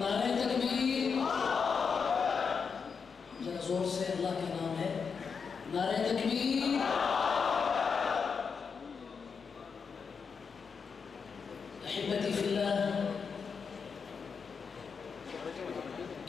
नारे तकबीर जरा जोर से अल्लाह का नाम है नारे तकबीर अहिबती फिल्लाह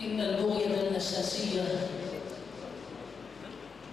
إن البغية الأساسية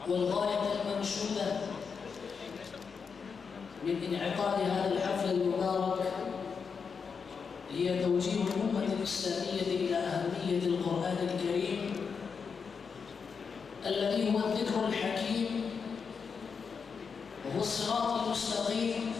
والغاية المنشودة من انعقاد هذا الحفل المبارك هي توجيه الأمة الإسلامية إلى أهمية القرآن الكريم الذي هو الذكر الحكيم وهو الصراط المستقيم.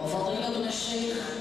وفضيلتنا الشيخ